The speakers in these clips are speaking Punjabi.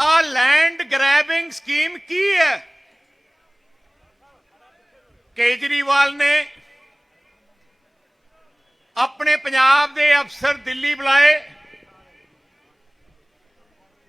ਆ ਲੈਂਡ ਗ੍ਰੈਬਿੰਗ ਸਕੀਮ ਕੀ ਹੈ? ਕੇਜਰੀਵਾਲ ਨੇ ਆਪਣੇ ਪੰਜਾਬ ਦੇ ਅਫਸਰ ਦਿੱਲੀ ਬੁਲਾਏ।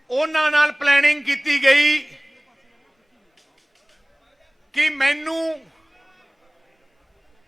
ਉਹਨਾਂ ਨਾਲ ਪਲੈਨਿੰਗ ਕੀਤੀ ਗਈ ਕਿ ਮੈਨੂੰ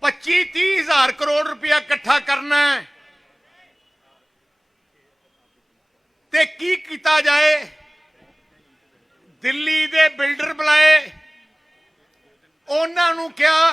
25 30 ਹਜ਼ਾਰ ਕਰੋੜ ਰੁਪਇਆ ਇਕੱਠਾ ਕਰਨਾ ਹੈ। ਤੇ ਕੀ ਕੀਤਾ ਜਾਏ? ਦਿੱਲੀ ਦੇ ਬਿਲਡਰ ਬੁਲਾਏ। ਉਹਨਾਂ ਨੂੰ ਕਿਹਾ,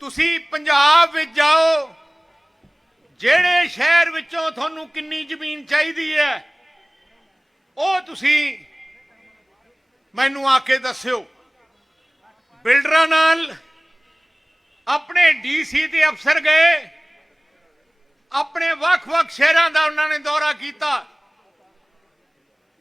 ਤੁਸੀਂ ਪੰਜਾਬ ਵਿੱਚ ਜਾਓ। ਜਿਹੜੇ ਸ਼ਹਿਰ ਵਿੱਚੋਂ ਤੁਹਾਨੂੰ ਕਿੰਨੀ ਜ਼ਮੀਨ ਚਾਹੀਦੀ ਹੈ, ਉਹ ਤੁਸੀਂ ਮੈਨੂੰ ਆ ਕੇ ਦੱਸਿਓ। ਬਿਲਡਰਾਂ ਨਾਲ ਆਪਣੇ ਡੀਸੀ ਤੇ ਅਫਸਰ ਗਏ। ਆਪਣੇ ਵੱਖ-ਵੱਖ ਸ਼ਹਿਰਾਂ ਦਾ ਉਹਨਾਂ ਨੇ ਦੌਰਾ ਕੀਤਾ।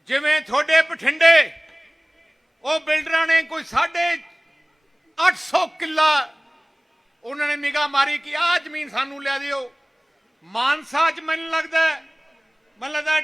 ਜਿਵੇਂ ਤੁਹਾਡੇ ਬਠਿੰਡੇ ਉਹ ਬਿਲਡਰਾਂ ਨੇ ਕੋਈ ਸਾਢੇ 800 ਕਿੱਲਾ ਉਹਨਾਂ ਨੇ ਨਿਗਾਹ ਮਾਰੀ ਕਿ ਆਹ ਜ਼ਮੀਨ ਸਾਨੂੰ ਲੈ ਦਿਓ। ਮਾਨਸਾ ਚ ਮੈਨੂੰ ਲੱਗਦਾ ਹੈ, ਮੈਨੂੰ ਲੱਗਦਾ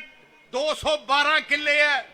212 ਕਿੱਲੇ ਹੈ।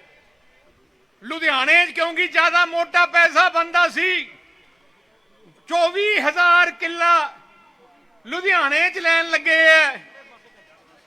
ਲੁਧਿਆਣੇ ਚ ਕਿਉਂਕਿ ਜ਼ਿਆਦਾ ਮੋਟਾ ਪੈਸਾ ਬੰਦਾ ਸੀ 24000 ਕਿੱਲਾ ਲੁਧਿਆਣੇ ਚ ਲੈਣ ਲੱਗੇ ਐ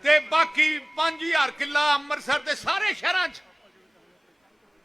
ਤੇ ਬਾਕੀ 5000 ਕਿੱਲਾ ਅੰਮ੍ਰਿਤਸਰ ਤੇ ਸਾਰੇ ਸ਼ਹਿਰਾਂ ਚ।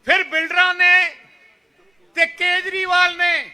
ਫਿਰ ਬਿਲਡਰਾਂ ਨੇ ਤੇ ਕੇਜਰੀਵਾਲ ਨੇ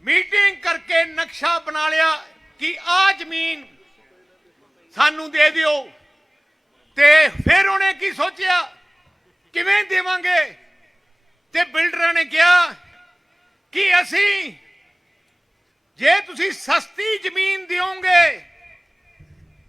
ਮੀਟਿੰਗ ਕਰਕੇ ਨਕਸ਼ਾ ਬਣਾ ਲਿਆ ਕਿ ਆ ਜ਼ਮੀਨ ਸਾਨੂੰ ਦੇ ਦਿਓ। ਤੇ ਫਿਰ ਉਹਨੇ ਕੀ ਸੋਚਿਆ? ਕਿਵੇਂ ਦੇਵਾਂਗੇ? ਤੇ ਬਿਲਡਰਾਂ ਨੇ ਕਿਹਾ ਕਿ ਅਸੀਂ ਜੇ ਤੁਸੀਂ ਸਸਤੀ ਜ਼ਮੀਨ ਦਿਓਗੇ,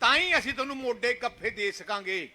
ਤਾਂ ਹੀ ਅਸੀਂ ਤੁਹਾਨੂੰ ਮੋਢੇ ਕੱਫੇ ਦੇ ਸਕਾਂਗੇ।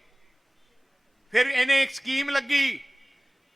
ਫਿਰ ਇਹਨੇ ਇੱਕ ਸਕੀਮ ਲੱਗੀ।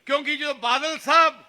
ਕਿਉਂਕਿ ਜਦੋਂ ਬਾਦਲ ਸਾਹਿਬ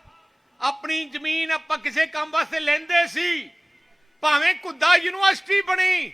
ਆਪਣੀ ਜ਼ਮੀਨ ਆਪਾਂ ਕਿਸੇ ਕੰਮ ਵਾਸਤੇ ਲੈਂਦੇ ਸੀ, ਭਾਵੇਂ ਕੁੱਦਾ ਯੂਨੀਵਰਸਿਟੀ ਬਣੀ,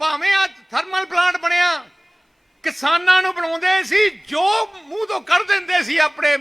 ਭਾਵੇਂ ਆ ਥਰਮਲ ਪਲਾਂਟ ਬਣਿਆ, ਕਿਸਾਨਾਂ ਨੂੰ ਬਣਾਉਂਦੇ ਸੀ, ਜੋ ਮੂੰਹ ਤੋਂ ਕੱਢ ਦਿੰਦੇ ਸੀ ਆਪਣੇ,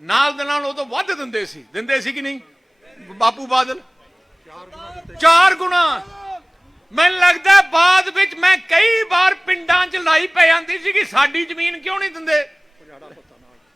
ਨਾਲ ਦੇ ਨਾਲ ਉਹ ਤੋਂ ਵੱਧ ਦਿੰਦੇ ਸੀ। ਦਿੰਦੇ ਸੀ ਕਿ ਨਹੀਂ? ਬਾਪੂ ਬਾਦਲ? ਚਾਰ ਗੁਣਾ। ਮੈਨੂੰ ਲੱਗਦਾ ਬਾਅਦ ਵਿੱਚ ਮੈਂ ਕਈ ਵਾਰ ਪਿੰਡਾਂ 'ਚ ਲਾਈ ਪੈ ਜਾਂਦੀ ਸੀ ਕਿ ਸਾਡੀ ਜ਼ਮੀਨ ਕਿਉਂ ਨਹੀਂ ਦਿੰਦੇ?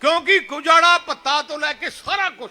ਕਿਉਂਕਿ ਗੁਜਾੜਾ ਪੱਤਾ ਤੋਂ ਲੈ ਕੇ ਸਾਰਾ ਕੁਝ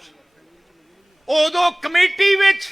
ਉਦੋਂ ਕਮੇਟੀ ਵਿੱਚ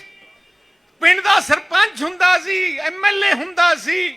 ਪਿੰਡ ਦਾ ਸਰਪੰਚ ਹੁੰਦਾ ਸੀ ਐਮਐਲਏ ਹੁੰਦਾ ਸੀ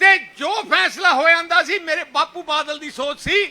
ਤੇ ਜੋ ਫੈਸਲਾ ਹੋ ਜਾਂਦਾ ਸੀ, ਮੇਰੇ ਬਾਪੂ ਬਾਦਲ ਦੀ ਸੋਚ ਸੀ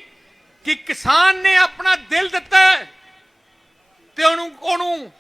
ਕਿ ਕਿਸਾਨ ਨੇ ਆਪਣਾ ਦਿਲ ਦਿੱਤਾ ਤੇ ਉਹਨੂੰ ਉਹਨੂੰ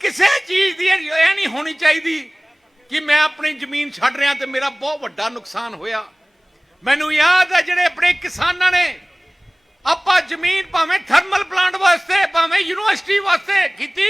ਕਿਸੇ ਚੀਜ਼ ਦੀ ਇਹ ਨਹੀਂ ਹੋਣੀ ਚਾਹੀਦੀ ਕਿ ਮੈਂ ਆਪਣੀ ਜ਼ਮੀਨ ਛੱਡ ਰਿਹਾ ਤੇ ਮੇਰਾ ਬਹੁਤ ਵੱਡਾ ਨੁਕਸਾਨ ਹੋਇਆ। ਮੈਨੂੰ ਯਾਦ ਹੈ ਜਿਹੜੇ ਆਪਣੇ ਕਿਸਾਨਾਂ ਨੇ ਆਪਾਂ ਜ਼ਮੀਨ ਭਾਵੇਂ ਥਰਮਲ ਪਲਾਂਟ ਵਾਸਤੇ, ਭਾਵੇਂ ਯੂਨੀਵਰਸਿਟੀ ਵਾਸਤੇ ਕੀਤੀ।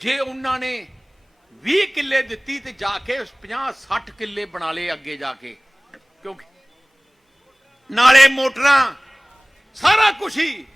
ਜੇ ਉਹਨਾਂ ਨੇ 20 ਕਿੱਲੇ ਦਿੱਤੀ ਤੇ ਜਾ ਕੇ 50 60 ਕਿੱਲੇ ਬਣਾ ਲਏ ਅੱਗੇ ਜਾ ਕੇ, ਕਿਉਂਕਿ ਨਾਲੇ ਮੋਟਰਾਂ, ਸਾਰਾ ਕੁਝ ਹੀ।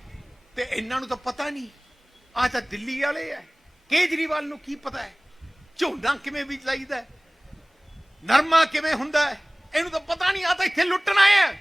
ਤੇ ਇਹਨਾਂ ਨੂੰ ਤਾਂ ਪਤਾ ਨਹੀਂ ਆ ਤਾਂ ਦਿੱਲੀ ਵਾਲੇ ਐ। ਕੇਜਰੀਵਾਲ ਨੂੰ ਕੀ ਪਤਾ ਹੈ ਝੋਨਾ ਕਿਵੇਂ ਬੀਜ ਲਾਈਦਾ ਨਰਮਾ ਕਿਵੇਂ ਹੁੰਦਾ ਇਹਨੂੰ ਤਾਂ ਪਤਾ ਨਹੀਂ ਆ ਤਾਂ ਇੱਥੇ ਲੁੱਟਣ ਆਏ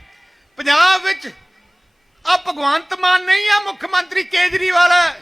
ਪੰਜਾਬ ਵਿੱਚ ਆ ਭਗਵੰਤ ਮਾਨ ਨਹੀਂ ਆ, ਮੁੱਖ ਮੰਤਰੀ ਕੇਜਰੀਵਾਲ ਹੈ।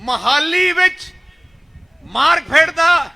ਮਹਾਲੀ ਵਿੱਚ ਮਾਰਕਫੈਡ ਦਾ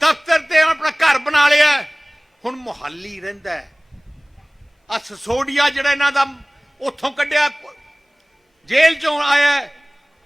ਦਫ਼ਤਰ ਤੇ ਆਪਣਾ ਘਰ ਬਣਾ ਲਿਆ ਹੁਣ ਮੋਹਾਲੀ ਰਹਿੰਦਾ ਹੈ। ਆ ਸਸੋਡੀਆ ਜਿਹੜਾ ਇਹਨਾਂ ਦਾ ਉੱਥੋਂ ਕੱਢਿਆ, ਜੇਲ੍ਹ ਚੋਂ ਆਇਆ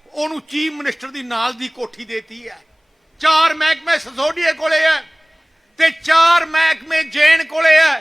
ਉਹਨੂੰ ਚੀਫ ਮਿਨਿਸਟਰ ਦੀ ਨਾਲ ਦੀ ਕੋਠੀ ਦੇਤੀ ਹੈ। ਚਾਰ ਮਹਿਕਮੇ ਸਸੋਡੀਏ ਕੋਲੇ ਹੈ ਤੇ ਚਾਰ ਮਹਿਕਮੇ ਜੈਨ ਕੋਲੇ ਹੈ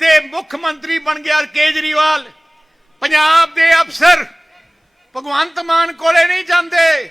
ਤੇ ਮੁੱਖ ਮੰਤਰੀ ਬਣ ਗਿਆ ਕੇਜਰੀਵਾਲ। ਪੰਜਾਬ ਦੇ ਅਫਸਰ ਭਗਵੰਤ ਮਾਨ ਕੋਲੇ ਨਹੀਂ ਜਾਂਦੇ।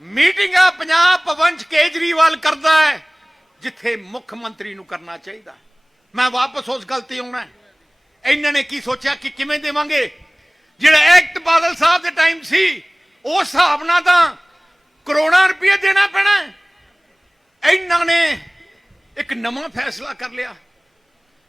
ਮੀਟਿੰਗਾਂ ਪੰਜਾਬ ਭਵਨ ਕੇਜਰੀਵਾਲ ਕਰਦਾ ਹੈ, ਜਿੱਥੇ ਮੁੱਖ ਮੰਤਰੀ ਨੂੰ ਕਰਨਾ ਚਾਹੀਦਾ ਮੈਂ ਵਾਪਸ ਉਸ ਗੱਲ ਤੇ ਆਉਣਾ ਇਹਨਾਂ ਨੇ ਕੀ ਸੋਚਿਆ ਕਿ ਕਿਵੇਂ ਦੇਵਾਂਗੇ? ਜਿਹੜਾ ਐਕਟ ਬਾਦਲ ਸਾਹਿਬ ਦੇ ਟਾਈਮ ਸੀ, ਉਸ ਹਿਸਾਬ ਨਾਲ ਤਾਂ ਕਰੋੜਾਂ ਰੁਪਏ ਦੇਣਾ ਪੈਣਾ ਇਹਨਾਂ ਨੇ ਇੱਕ ਨਵਾਂ ਫੈਸਲਾ ਕਰ ਲਿਆ।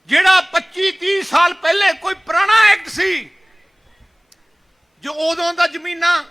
ਜਿਹੜਾ 25 30 ਸਾਲ ਪਹਿਲੇ ਕੋਈ ਪੁਰਾਣਾ ਐਕਟ ਸੀ ਜੋ ਉਦੋਂ ਦਾ ਜ਼ਮੀਨਾਂ,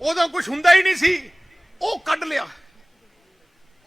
ਉਦੋਂ ਕੁਝ ਹੁੰਦਾ ਹੀ ਨਹੀਂ ਸੀ, ਉਹ ਕੱਢ ਲਿਆ।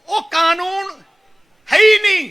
ਉਹ ਕਾਨੂੰਨ ਹੈ ਹੀ ਨਹੀਂ,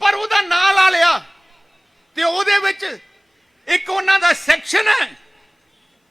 ਪਰ ਉਹਦਾ ਨਾਂ ਲਾ ਲਿਆ। ਤੇ ਉਹਦੇ ਵਿੱਚ ਇੱਕ ਉਹਨਾਂ ਦਾ ਸੈਕਸ਼ਨ ਹੈ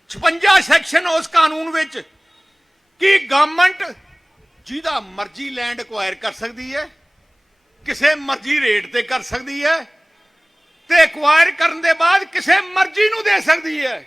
56 ਸੈਕਸ਼ਨ ਉਸ ਕਾਨੂੰਨ ਵਿੱਚ, ਕਿ ਗਵਰਨਮੈਂਟ ਜਿਹਦਾ ਮਰਜ਼ੀ ਲੈਂਡ ਐਕਵਾਇਰ ਕਰ ਸਕਦੀ ਹੈ, ਕਿਸੇ ਮਰਜ਼ੀ ਰੇਟ ਤੇ ਕਰ ਸਕਦੀ ਹੈ, ਤੇ ਐਕਵਾਇਰ ਕਰਨ ਦੇ ਬਾਅਦ ਕਿਸੇ ਮਰਜ਼ੀ ਨੂੰ ਦੇ ਸਕਦੀ ਹੈ।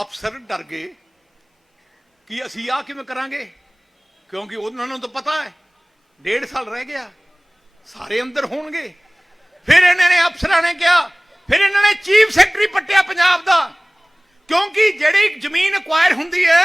ਅਫਸਰ ਡਰ ਗਏ ਕਿ ਅਸੀਂ ਆ ਕਿਵੇਂ ਕਰਾਂਗੇ? ਕਿਉਂਕਿ ਉਹਨਾਂ ਨੂੰ ਤਾਂ ਪਤਾ ਹੈ, ਡੇਢ ਸਾਲ ਰਹਿ ਗਿਆ, ਸਾਰੇ ਅੰਦਰ ਹੋਣਗੇ। ਫਿਰ ਇਹਨਾਂ ਨੇ ਅਫਸਰਾਂ ਨੇ ਕਿਹਾ, ਫਿਰ ਇਹਨਾਂ ਨੇ ਚੀਫ ਸੈਕਟਰੀ ਪੱਟਿਆ ਪੰਜਾਬ ਦਾ। ਕਿਉਂਕਿ ਜਿਹੜੀ ਜ਼ਮੀਨ ਅਕਵਾਇਰ ਹੁੰਦੀ ਹੈ,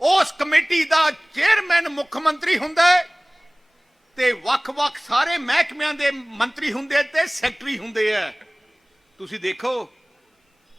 ਉਸ ਕਮੇਟੀ ਦਾ ਚੇਅਰਮੈਨ ਮੁੱਖ ਮੰਤਰੀ ਹੁੰਦਾ ਹੈ ਤੇ ਵੱਖ-ਵੱਖ ਸਾਰੇ ਮਹਿਕਮਿਆਂ ਦੇ ਮੰਤਰੀ ਹੁੰਦੇ ਤੇ ਸੈਕਟਰੀ ਹੁੰਦੇ ਆ ਤੁਸੀਂ ਦੇਖੋ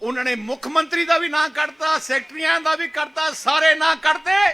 ਉਹਨਾਂ ਨੇ ਮੁੱਖ ਮੰਤਰੀ ਦਾ ਵੀ ਨਾਂ ਕੱਢਤਾ, ਸੈਕਟਰੀਆਂ ਦਾ ਵੀ ਕੱਢਤਾ, ਸਾਰੇ ਨਾਂ ਕੱਢਦੇ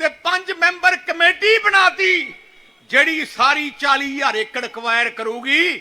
ਤੇ ਪੰਜ ਮੈਂਬਰ ਕਮੇਟੀ ਬਣਾਤੀ, ਜਿਹੜੀ ਸਾਰੀ 40000 ਏਕੜ ਅਕਵਾਇਰ ਕਰੂਗੀ।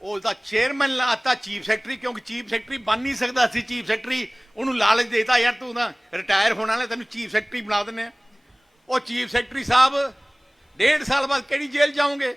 ਉਹਦਾ ਚੇਅਰਮੈਨ ਲਾਤਾ ਚੀਫ ਸੈਕਟਰੀ ਕਿਉਂਕਿ ਚੀਫ ਸੈਕਟਰੀ ਬਣ ਨਹੀਂ ਸਕਦਾ ਸੀ ਚੀਫ ਸੈਕਟਰੀ ਉਹਨੂੰ ਲਾਲਚ ਦੇਤਾ, ਯਾਰ ਤੂੰ ਤਾਂ ਰਿਟਾਇਰ ਹੋਣ ਵਾਲਾ, ਤੈਨੂੰ ਚੀਫ ਸੈਕਟਰੀ ਬਣਾ ਦਿੰਨੇ ਆ ਉਹ ਚੀਫ ਸੈਕਟਰੀ ਸਾਹਿਬ ਡੇਢ ਸਾਲ ਬਾਅਦ ਕਿਹੜੀ ਜੇਲ੍ਹ ਜਾਓਗੇ?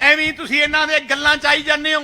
ਐਵੇਂ ਤੁਸੀਂ ਇਹਨਾਂ ਦੇ ਗੱਲਾਂ ਚ ਆਈ ਜਾਂਦੇ ਹੋ।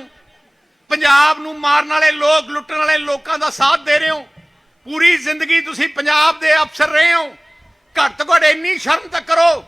ਪੰਜਾਬ ਨੂੰ ਮਾਰਨ ਵਾਲੇ ਲੋਕ, ਲੁੱਟਣ ਵਾਲੇ ਲੋਕਾਂ ਦਾ ਸਾਥ ਦੇ ਰਹੇ ਹੋ। ਪੂਰੀ ਜ਼ਿੰਦਗੀ ਤੁਸੀਂ ਪੰਜਾਬ ਦੇ ਅਫਸਰ ਰਹੇ ਹੋ। ਘੱਟ ਤੋਂ ਘੱਟ ਇੰਨੀ ਸ਼ਰਮ ਤਾਂ ਕਰੋ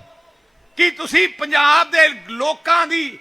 ਕਿ ਤੁਸੀਂ ਪੰਜਾਬ ਦੇ ਲੋਕਾਂ ਦੀ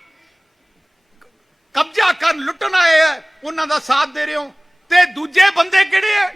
ਕਬਜ਼ਾ ਕਰਨ, ਲੁੱਟਣ ਆਏ ਆ, ਉਹਨਾਂ ਦਾ ਸਾਥ ਦੇ ਰਹੇ ਹੋ। ਤੇ ਦੂਜੇ ਬੰਦੇ ਕਿਹੜੇ ਆ?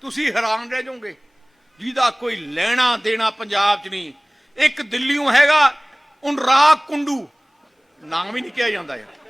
ਤੁਸੀਂ ਹੈਰਾਨ ਰਹਿ ਜਾਓਗੇ। ਜਿਹਦਾ ਕੋਈ ਲੈਣਾ ਦੇਣਾ ਪੰਜਾਬ 'ਚ ਨਹੀਂ। ਇੱਕ ਦਿੱਲੀੋਂ ਹੈਗਾ ਉਨਰਾਗ ਕੁੰਡੂ ਨਾਮ ਵੀ ਨਹੀਂ ਕਿਹਾ ਜਾਂਦਾ ਯਾਰ।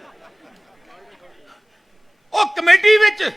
ਉਹ ਕਮੇਟੀ ਵਿੱਚ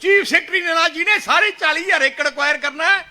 ਚੀਫ ਸੈਕਟਰੀ ਨੇ ਨਾਲ ਜਿਹਨੇ ਸਾਰੇ 40000 ਏਕੜ ਅਕਵਾਇਰ ਕਰਨਾ ਹੈ।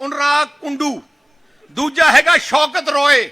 ਉਨਰਾਗ ਕੁੰਡੂ, ਦੂਜਾ ਹੈਗਾ ਸ਼ੌਕਤ ਰੋਏ।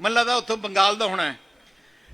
ਮੈਨੂੰ ਲੱਗਦਾ ਉੱਥੋਂ ਬੰਗਾਲ ਦਾ ਹੋਣਾ ਹੈ।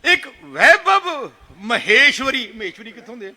ਇੱਕ ਵੈਭਵ ਮਹੇਸ਼ਵਰੀ ਮਹੇਸ਼ਵਰੀ ਕਿੱਥੋਂ ਦੇ?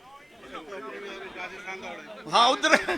ਹਾਂ, ਉਧਰ।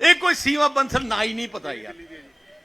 ਇਹ ਕੋਈ ਸੀਮਾ ਬੰਸਲ ਨਾ ਹੀ ਨਹੀਂ ਪਤਾ ਯਾਰ।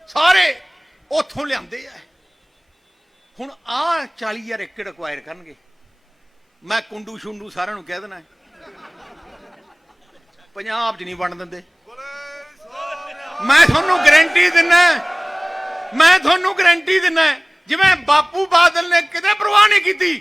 ਸਾਰੇ ਉੱਥੋਂ ਲਿਆਂਦੇ ਆ। ਹੁਣ ਆ 40000 ਏਕੜ ਅਕਵਾਇਰ ਕਰਨਗੇ। ਮੈਂ ਕੁੰਡੂ ਸ਼ੁੰਡੂ ਸਾਰਿਆਂ ਨੂੰ ਕਹਿ ਦੇਣਾ ਪੰਜਾਬ 'ਚ ਨਹੀਂ ਵੰਡ ਦਿੰਦੇ। ਮੈਂ ਤੁਹਾਨੂੰ ਗਰੰਟੀ ਦਿੰਨਾ ਮੈਂ ਤੁਹਾਨੂੰ ਗਰੰਟੀ ਦਿੰਨਾ ਜਿਵੇਂ ਬਾਪੂ ਬਾਦਲ ਨੇ ਕਿਤੇ ਪਰਵਾਹ ਨਹੀਂ ਕੀਤੀ।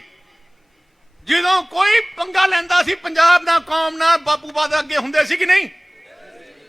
ਜਦੋਂ ਕੋਈ ਪੰਗਾ ਲੈਂਦਾ ਸੀ, ਪੰਜਾਬ ਦਾ ਕੌਮ ਨਾਲ ਬਾਪੂ ਬਾਦਲ ਅੱਗੇ ਹੁੰਦੇ ਸੀ ਕਿ ਨਹੀਂ?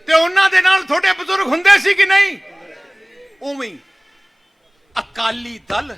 ਤੇ ਉਹਨਾਂ ਦੇ ਨਾਲ ਤੁਹਾਡੇ ਬਜ਼ੁਰਗ ਹੁੰਦੇ ਸੀ ਕਿ ਨਹੀਂ? ਉਵੇਂ ਅਕਾਲੀ ਦਲ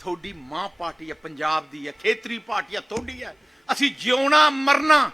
ਤੁਹਾਡੀ ਮਾਂ ਪਾਰਟੀ ਹੈ, ਪੰਜਾਬ ਦੀ ਹੈ, ਖੇਤਰੀ ਪਾਰਟੀ ਹੈ, ਤੁਹਾਡੀ ਹੈ। ਅਸੀਂ ਜਿਉਣਾ, ਮਰਨਾ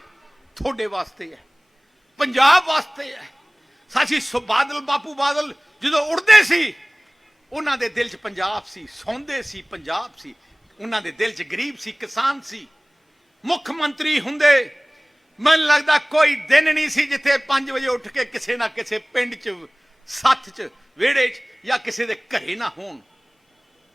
ਤੁਹਾਡੇ ਵਾਸਤੇ ਹੈ। ਪੰਜਾਬ ਵਾਸਤੇ ਹੈ। ਸਾਸੀ ਸੁ, ਬਾਦਲ, ਬਾਪੂ ਬਾਦਲ ਜਦੋਂ ਉੜਦੇ ਸੀ, ਉਹਨਾਂ ਦੇ ਦਿਲ 'ਚ ਪੰਜਾਬ ਸੀ, ਸੌਂਦੇ ਸੀ, ਪੰਜਾਬ ਸੀ। ਉਹਨਾਂ ਦੇ ਦਿਲ 'ਚ ਗਰੀਬ ਸੀ, ਕਿਸਾਨ ਸੀ। ਮੁੱਖ ਮੰਤਰੀ ਹੁੰਦੇ, ਮੈਨੂੰ ਲੱਗਦਾ ਕੋਈ ਦਿਨ ਨਹੀਂ ਸੀ ਜਿੱਥੇ 5 ਵਜੇ ਉੱਠ ਕੇ ਕਿਸੇ ਨਾ ਕਿਸੇ ਪਿੰਡ 'ਚ, ਸੱਥ 'ਚ, ਵਿਹੜੇ 'ਚ ਜਾਂ ਕਿਸੇ ਦੇ ਘਰੇ ਨਾ ਹੋਣ।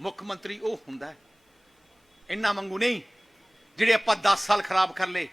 ਮੁੱਖ ਮੰਤਰੀ ਉਹ ਹੁੰਦਾ ਹੈ। ਇੰਨਾ ਮੰਗੂ ਨਹੀਂ, ਜਿਹੜੇ ਆਪਾਂ 10 ਸਾਲ ਖਰਾਬ ਕਰ ਲਏ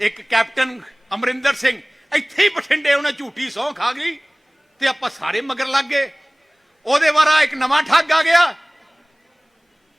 ਇੱਕ ਕੈਪਟਨ ਅਮਰਿੰਦਰ ਸਿੰਘ, ਇੱਥੇ ਹੀ ਬਠਿੰਡੇ ਉਹਨੇ ਝੂਠੀ ਸੌਂ ਖਾ ਗਈ ਤੇ ਆਪਾਂ ਸਾਰੇ ਮਗਰ ਲੱਗ ਗਏ। ਉਹਦੇ ਵਾਰਾ ਇੱਕ ਨਵਾਂ ਠੱਗ ਆ ਗਿਆ।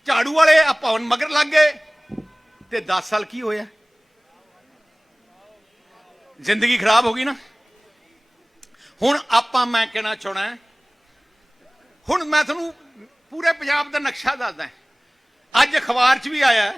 ਝਾੜੂ ਵਾਲੇ ਆਪਾਂ ਹੁਣ ਮਗਰ ਲੱਗ ਗਏ ਤੇ 10 ਸਾਲ ਕੀ ਹੋਇਆ? ਜ਼ਿੰਦਗੀ ਖਰਾਬ ਹੋ ਗਈ ਨਾ। ਹੁਣ ਆਪਾਂ ਮੈਂ ਕਹਿਣਾ ਚਾਹਣਾ ਹੁਣ ਮੈਂ ਤੁਹਾਨੂੰ ਪੂਰੇ ਪੰਜਾਬ ਦਾ ਨਕਸ਼ਾ ਦੱਸਦਾ ਅੱਜ ਅਖਬਾਰ 'ਚ ਵੀ ਆਇਆ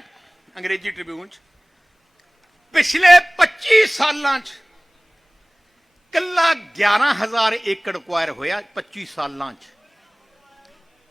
ਅੰਗਰੇਜ਼ੀ ਟ੍ਰਿਬਿਊਨ 'ਚ। ਪਿਛਲੇ 25 ਸਾਲਾਂ 'ਚ ਕੱਲਾ 11000 ਏਕੜ ਅਕਵਾਇਰ ਹੋਇਆ 25 ਸਾਲਾਂ 'ਚ।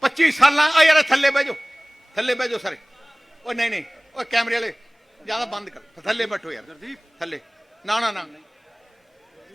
25 ਸਾਲਾਂ ਆ ਯਾਰ ਥੱਲੇ ਬਹਿ ਜਾਓ ਥੱਲੇ ਬਹਿ ਜਾਓ ਸਾਰੇ। ਉਹ ਨਹੀਂ ਨਹੀਂ ਉਹ ਕੈਮਰੇ ਵਾਲੇ ਜ਼ਿਆਦਾ ਬੰਦ ਕਰ ਥੱਲੇ ਬੈਠੋ ਯਾਰ ਥੱਲੇ। ਨਾ ਨਾ ਨਾ।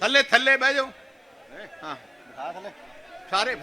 ਥੱਲੇ ਥੱਲੇ ਬਹਿ ਜਾਓ। ਹਾਂ। ਦਿਖਾ ਥੱਲੇ। ਸਾਰੇ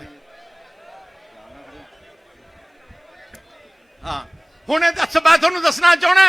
ਹਾਂ। ਹੁਣ ਇਹ ਦੱਸ ਮੈਂ ਤੁਹਾਨੂੰ ਦੱਸਣਾ ਚਾਹਣਾ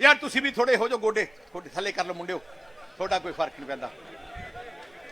ਯਾਰ ਤੁਸੀਂ ਵੀ ਥੋੜੇ ਹੋ ਜਾਓ ਗੋਡੇ। ਥੋੜੇ ਥੱਲੇ ਕਰ ਲਓ ਮੁੰਡਿਓ। ਤੁਹਾਡਾ ਕੋਈ ਫ਼ਰਕ ਨਹੀਂ ਪੈਂਦਾ।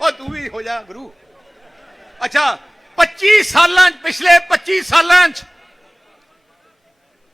ਉਹ ਤੂੰ ਵੀ ਹੋ ਜਾ ਗੁਰੂ। ਅੱਛਾ 25 ਸਾਲਾਂ 'ਚ, ਪਿਛਲੇ 25 ਸਾਲਾਂ 'ਚ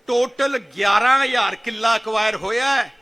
ਟੋਟਲ 11000 ਕਿੱਲਾ ਅਕਵਾਇਰ ਹੋਇਆ ਹੈ।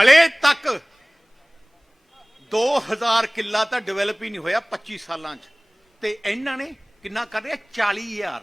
ਹਲੇ ਤੱਕ 2000 ਕਿੱਲਾ ਤਾਂ ਡਿਵੈਲਪ ਹੀ ਨਹੀਂ ਹੋਇਆ 25 ਸਾਲਾਂ 'ਚ। ਤੇ ਇਹਨਾਂ ਨੇ ਕਿੰਨਾ ਕਰ ਰਿਹਾ? 40000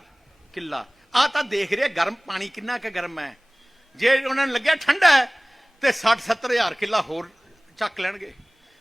ਕਿੱਲਾ। ਆ ਤਾਂ ਦੇਖ ਰਿਹਾ, ਗਰਮ ਪਾਣੀ ਕਿੰਨਾ ਕੁ ਗਰਮ ਹੈ। ਜੇ ਉਹਨਾਂ ਨੂੰ ਲੱਗਿਆ ਠੰਡਾ ਹੈ ਤੇ 60 70000 ਕਿੱਲਾ ਹੋਰ ਚੱਕ ਲੈਣਗੇ।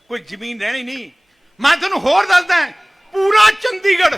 ਕੋਈ ਜ਼ਮੀਨ ਰਹਿਣੀ ਨਹੀਂ। ਮੈਂ ਤੁਹਾਨੂੰ ਹੋਰ ਦੱਸਦਾ ਪੂਰਾ ਚੰਡੀਗੜ੍ਹ।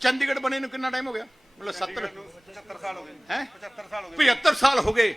ਚੰਡੀਗੜ੍ਹ ਬਣੇ ਨੂੰ ਕਿੰਨਾ ਟਾਈਮ ਹੋ ਗਿਆ? ਮਤਲਬ 70 75 ਸਾਲ ਹੋ ਗਏ। ਹੈ? 75 ਸਾਲ ਹੋ ਗਏ। 75 ਸਾਲ ਹੋ ਗਏ।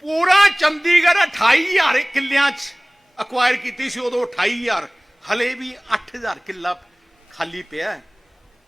ਪੂਰਾ ਚੰਡੀਗੜ੍ਹ 28000 ਕਿੱਲਿਆਂ 'ਚ ਅਕਵਾਇਰ ਕੀਤੀ ਸੀ ਉਦੋਂ 28000 ਹਲੇ ਵੀ 8000 ਕਿੱਲਾ ਖਾਲੀ ਪਿਆ।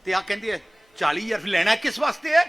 ਤੇ ਆ ਕਹਿੰਦੇ ਆ 40000 ਲੈਣਾ ਕਿਸ ਵਾਸਤੇ ਹੈ?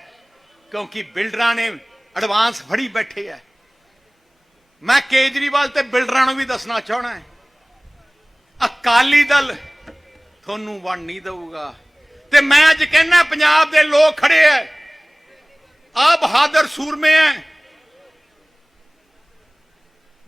ਕਿਉਂਕਿ ਬਿਲਡਰਾਂ ਨੇ ਐਡਵਾਂਸ ਫੜੀ ਬੈਠੇ ਆ ਮੈਂ ਕੇਜਰੀਵਾਲ ਤੇ ਬਿਲਡਰਾਂ ਨੂੰ ਵੀ ਦੱਸਣਾ ਚਾਹਣਾ ਹੈ ਅਕਾਲੀ ਦਲ ਤੁਹਾਨੂੰ ਵੰਡ ਨਹੀਂ ਦਊਗਾ। ਤੇ ਮੈਂ ਅੱਜ ਕਹਿੰਦਾ ਪੰਜਾਬ ਦੇ ਲੋਕ ਖੜੇ ਐ। ਆ ਬਹਾਦਰ ਸੂਰਮੇ ਐ।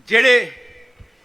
ਜਿਹੜੇ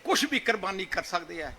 ਕੁਝ ਵੀ ਕੁਰਬਾਨੀ ਕਰ ਸਕਦੇ ਆ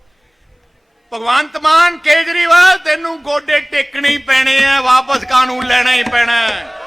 ਭਗਵੰਤ ਮਾਨ ਕੇਜਰੀਵਾਲ, ਤੈਨੂੰ ਗੋਡੇ ਟੇਕਣੇ ਹੀ ਪੈਣੇ ਆ ਵਾਪਸ ਕਾਨੂੰਨ ਲੈਣਾ ਹੀ ਪੈਣਾ ਹੈ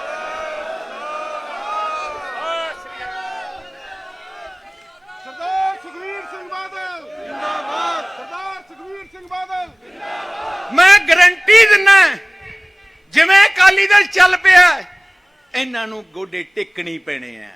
ਸਰਦਾਰ ਸੁਖਵੀਰ ਸਿੰਘ ਬਾਦਲ ਜਿੰਦਾਬਾਦ ਸਰਦਾਰ ਸੁਖਵੀਰ ਸਿੰਘ ਬਾਦਲ ਮੈਂ ਗਰੰਟੀ ਦਿੰਨਾ ਜਿਵੇਂ ਅਕਾਲੀ ਦਲ ਚੱਲ ਪਿਆ ਇਹਨਾਂ ਨੂੰ ਗੋਡੇ ਟੇਕਣੀ ਪੈਣੇ ਆ।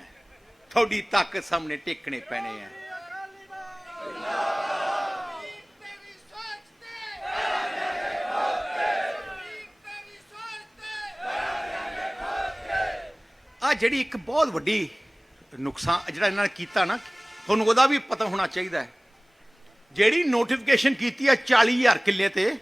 ਤੁਹਾਡੀ ਤਾਕਤ ਸਾਹਮਣੇ ਟੇਕਣੇ ਪੈਣੇ ਆ। ਆ ਜਿਹੜੀ ਇੱਕ ਬਹੁਤ ਵੱਡੀ ਨੁਕਸਾਨ, ਜਿਹੜਾ ਇਹਨਾਂ ਨੇ ਕੀਤਾ ਨਾ, ਤੁਹਾਨੂੰ ਉਹਦਾ ਵੀ ਪਤਾ ਹੋਣਾ ਚਾਹੀਦਾ ਹੈ। ਜਿਹੜੀ ਨੋਟੀਫਿਕੇਸ਼ਨ ਕੀਤੀ ਹੈ 40000 ਕਿੱਲੇ ਤੇ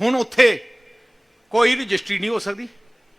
ਹੁਣ ਉੱਥੇ ਕੋਈ ਰਜਿਸਟਰੀ ਨਹੀਂ ਹੋ ਸਕਦੀ,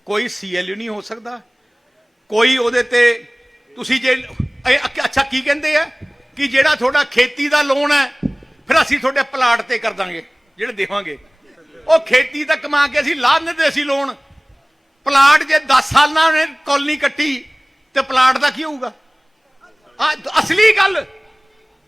ਕੋਈ ਸੀਐਲਯੂ ਨਹੀਂ ਹੋ ਸਕਦਾ, ਕੋਈ ਉਹਦੇ ਤੇ ਤੁਸੀਂ ਜੇ ਅੱਛਾ- ਕੀ ਕਹਿੰਦੇ ਆ ਕਿ ਜਿਹੜਾ ਤੁਹਾਡਾ ਖੇਤੀ ਦਾ ਲੋਨ ਹੈ, ਫਿਰ ਅਸੀਂ ਤੁਹਾਡੇ ਪਲਾਟ ਤੇ ਕਰ ਦਾਂਗੇ, ਜਿਹੜੇ ਦੇਵਾਂਗੇ। ਉਹ ਖੇਤੀ ਦਾ ਕਮਾ ਕੇ ਅਸੀਂ ਲਾ ਦਿੰਦੇ ਸੀ ਲੋਨ ਪਲਾਟ ਜੇ 10 ਸਾਲ ਨਾਲ ਉਹਨੇ ਕਾਲਨੀ ਕੱਟੀ ਤੇ ਪਲਾਟ ਦਾ ਕੀ ਹੋਊਗਾ? ਆ, ਅਸਲੀ ਗੱਲ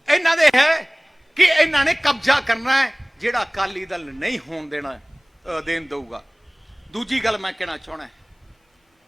ਇਹਨਾਂ ਦੇ ਹੈ ਕਿ ਇਹਨਾਂ ਨੇ ਕਬਜ਼ਾ ਕਰਨਾ ਹੈ। ਜਿਹੜਾ ਅਕਾਲੀ ਦਲ ਨਹੀਂ ਹੋਣ ਦੇਣਾ ਅ, ਦੇਣ ਦਊਗਾ। ਦੂਜੀ ਗੱਲ ਮੈਂ ਕਹਿਣਾ ਚਾਹਣਾ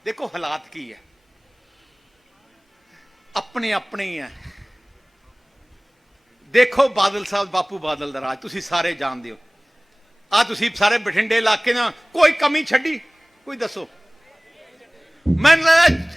ਦੇਖੋ ਹਾਲਾਤ ਕੀ ਹੈ। ਆਪਣੇ ਆਪਣੇ ਹੀ ਹੈ। ਦੇਖੋ ਬਾਦਲ ਸਾਹਿਬ ਬਾਪੂ ਬਾਦਲ ਦਾ ਰਾਜ ਤੁਸੀਂ ਸਾਰੇ ਜਾਣਦੇ ਹੋ। ਆ ਤੁਸੀਂ ਸਾਰੇ ਬਠਿੰਡੇ ਇਲਾਕੇ ਨਾਲ ਕੋਈ ਕਮੀ ਛੱਡੀ? ਕੋਈ ਦੱਸੋ। ਮੈਨੂੰ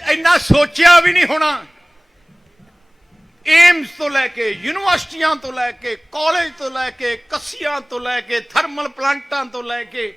ਇੰਨਾ ਸੋਚਿਆ ਵੀ ਨਹੀਂ ਹੋਣਾ। ਏਮਸ ਤੋਂ ਲੈ ਕੇ, ਯੂਨੀਵਰਸਿਟੀਆਂ ਤੋਂ ਲੈ ਕੇ, ਕਾਲਜ ਤੋਂ ਲੈ ਕੇ, ਕੱਸੀਆਂ ਤੋਂ ਲੈ ਕੇ, ਥਰਮਲ ਪਲਾਂਟਾਂ ਤੋਂ ਲੈ ਕੇ,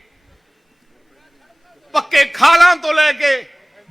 ਪੱਕੇ ਖਾਲਾਂ ਤੋਂ ਲੈ ਕੇ,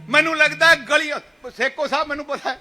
ਮੈਨੂੰ ਲੱਗਦਾ ਗਲੀ ਸੇਕੋ ਸਾਹਿਬ, ਮੈਨੂੰ ਪਤਾ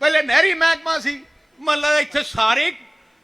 ਪਹਿਲੇ ਨਹਿਰੀ ਮਹਿਕਮਾ ਸੀ, ਮੈਨੂੰ ਲੱਗਦਾ ਇੱਥੇ ਸਾਰੇ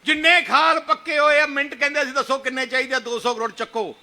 ਜਿੰਨੇ ਖਾਲ ਪੱਕੇ ਹੋਏ ਆ, ਮਿੰਟ ਕਹਿੰਦੇ ਸੀ, ਦੱਸੋ ਕਿੰਨੇ ਚਾਹੀਦੇ ਆ 200 ਕਰੋੜ ਚੱਕੋ।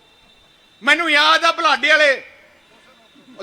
ਮੈਨੂੰ ਯਾਦ ਆ ਭਲਾਡੇ ਵਾਲੇ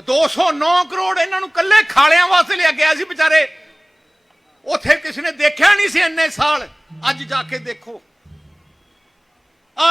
209 ਕਰੋੜ ਇਹਨਾਂ ਨੂੰ ਕੱਲੇ ਖਾਲਿਆਂ ਵਾਸਤੇ ਲਿਆ ਗਿਆ ਸੀ ਵਿਚਾਰੇ। ਉਥੇ ਕਿਸੇ ਨੇ ਦੇਖਿਆ ਨਹੀਂ ਸੀ ਇੰਨੇ ਸਾਲ। ਅੱਜ ਜਾ ਕੇ ਦੇਖੋ।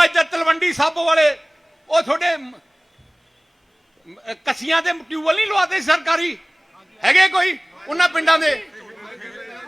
ਅੱਜ ਦਾ ਤਲਵੰਡੀ ਸਾਬੋ ਵਾਲੇ ਉਹ ਤੁਹਾਡੇ ਕੱਸੀਆਂ ਦੇ ਟਿਊਬਲ ਨਹੀਂ ਲਵਾਦੇ ਸਰਕਾਰੀ? ਹੈਗੇ ਕੋਈ ਉਹਨਾਂ ਪਿੰਡਾਂ ਦੇ?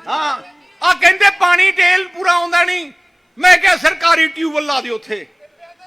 ਹਾਂ। ਆ ਕਹਿੰਦੇ ਪਾਣੀ ਟੇਲ ਪੂਰਾ ਆਉਂਦਾ ਨਹੀਂ। ਮੈਂ ਕਿਹਾ ਸਰਕਾਰੀ ਟਿਊਬਲ ਲਾ ਦਿਓ ਉੱਥੇ।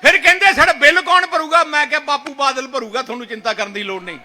ਫਿਰ ਕਹਿੰਦੇ ਸਾਡਾ ਬਿੱਲ ਕੌਣ ਭਰੂਗਾ? ਮੈਂ ਕਿਹਾ ਬਾਪੂ ਬਾਦਲ ਭਰੂਗਾ ਤੁਹਾਨੂੰ ਚਿੰਤਾ ਕਰਨ ਦੀ ਲੋੜ ਨਹੀਂ।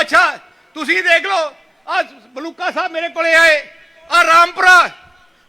ਅੱਛਾ ਤੁਸੀਂ ਦੇਖ ਲਓ ਆ ਬਲੂਕਾ ਸਾਹਿਬ ਮੇਰੇ ਕੋਲੇ ਆਏ, ਆ ਰਾਮਪੁਰਾ,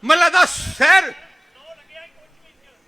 ਮੈਨੂੰ ਲੱਗਦਾ ਸ਼ਹਿਰ।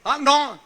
ਹਾਂ ਨੌ।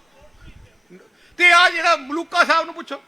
ਤੇ ਆ ਜਿਹੜਾ ਬਲੂਕਾ ਸਾਹਿਬ ਨੂੰ ਪੁੱਛੋ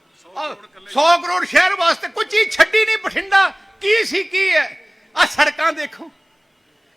100 ਕਰੋੜ ਸ਼ਹਿਰ ਵਾਸਤੇ ਕੋਈ ਚੀਜ਼ ਛੱਡੀ ਨਹੀਂ, ਬਠਿੰਡਾ। ਕੀ ਸੀ, ਕੀ ਹੈ? ਆ ਸੜਕਾਂ ਦੇਖੋ।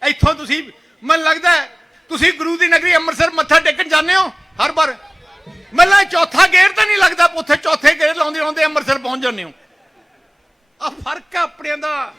ਇੱਥੋਂ ਤੁਸੀਂ, ਮੈਨੂੰ ਲੱਗਦਾ ਤੁਸੀਂ ਗੁਰੂ ਦੀ ਨਗਰੀ ਅੰਮ੍ਰਿਤਸਰ ਮੱਥਾ ਟੇਕਣ ਜਾਂਦੇ ਹੋ, ਹਰ ਵਾਰ। ਮੈਨੂੰ ਚੌਥਾ ਗੇਰ ਤਾਂ ਨਹੀਂ ਲੱਗਦਾ, ਉੱਥੇ ਚੌਥੇ ਗੇਰ ਲਾਉਂਦੇ ਲਾਉਂਦੇ ਅੰਮ੍ਰਿਤਸਰ ਪਹੁੰਚ ਜਾਂਦੇ ਹੋ। ਆ ਫ਼ਰਕ ਆ ਆਪਣਿਆਂ ਦਾ।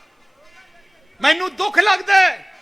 ਮੈਨੂੰ ਦੁੱਖ ਲੱਗਦਾ ਹੈ।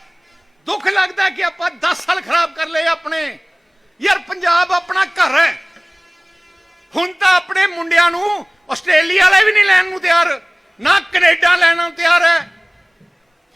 ਦੁੱਖ ਲੱਗਦਾ ਕਿ ਆਪਾਂ 10 ਸਾਲ ਖਰਾਬ ਕਰ ਲਏ ਆਪਣੇ। ਯਾਰ, ਪੰਜਾਬ ਆਪਣਾ ਘਰ ਹੈ। ਹੁਣ ਤਾਂ ਆਪਣੇ ਮੁੰਡਿਆਂ ਨੂੰ ਆਸਟ੍ਰੇਲੀਆ ਵਾਲੇ ਵੀ ਨਹੀਂ ਲੈਣ ਨੂੰ ਤਿਆਰ। ਨਾ ਕੈਨੇਡਾ ਲੈਣ ਨੂੰ ਤਿਆਰ ਹੈ।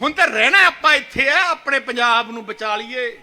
ਹੁਣ ਤਾਂ ਰਹਿਣਾ ਆਪਾਂ ਇੱਥੇ ਹੈ, ਆਪਣੇ ਪੰਜਾਬ ਨੂੰ ਬਚਾ ਲਈਏ।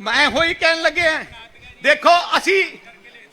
ਮੈਂ ਹੋਈ ਕਹਿਣ ਲੱਗਿਆ ਦੇਖੋ, ਅਸੀਂ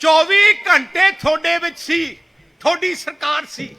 24 ਘੰਟੇ ਤੁਹਾਡੇ ਵਿੱਚ ਸੀ। ਤੁਹਾਡੀ ਸਰਕਾਰ ਸੀ।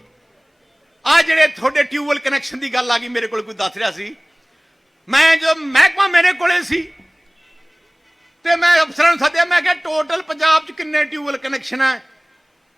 ਆ ਜਿਹੜੇ ਤੁਹਾਡੇ ਟਿਊਬਲ ਕਨੈਕਸ਼ਨ ਦੀ ਗੱਲ ਆ ਗਈ, ਮੇਰੇ ਕੋਲ ਕੋਈ ਦੱਸ ਰਿਹਾ ਸੀ। ਮੈਂ ਜਦੋਂ ਮਹਿਕਮਾ ਮੇਰੇ ਕੋਲੇ ਸੀ, ਤੇ ਮੈਂ ਅਫਸਰਾਂ ਨੂੰ ਸੱਦਿਆ, ਮੈਂ ਕਿਹਾ ਟੋਟਲ ਪੰਜਾਬ 'ਚ ਕਿੰਨੇ ਟਿਊਬਲ ਕਨੈਕਸ਼ਨ ਹੈ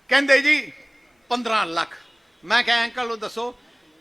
ਕਹਿੰਦੇ ਜੀ 15 ਲੱਖ। ਮੈਂ ਕਿਹਾ ਅੰਕਲ ਉਹ ਦੱਸੋ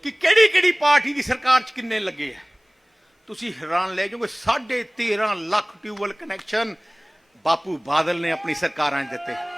ਕਿ ਕਿਹੜੀ ਕਿਹੜੀ ਪਾਰਟੀ ਦੀ ਸਰਕਾਰ 'ਚ ਕਿੰਨੇ ਲੱਗੇ ਆ? ਤੁਸੀਂ ਹੈਰਾਨ ਲੈ ਜਾਓਗੇ 13.5 ਲੱਖ ਟਿਊਬਲ ਕਨੈਕਸ਼ਨ ਬਾਪੂ ਬਾਦਲ ਨੇ ਆਪਣੀ ਸਰਕਾਰਾਂ 'ਚ ਦਿੱਤੇ।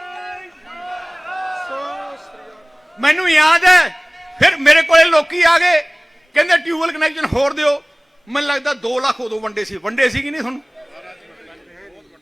ਮੈਨੂੰ ਯਾਦ ਹੈ, ਫਿਰ ਮੇਰੇ ਕੋਲੇ ਲੋਕੀ ਆ ਗਏ, ਕਹਿੰਦੇ ਟਿਊਬਲ ਕਨੈਕਸ਼ਨ ਹੋਰ ਦਿਓ। ਮੈਨੂੰ ਲੱਗਦਾ 2 ਲੱਖ ਉਦੋਂ ਵੰਡੇ ਸੀ। ਵੰਡੇ ਸੀ ਕਿ ਨਹੀਂ ਤੁਹਾਨੂੰ?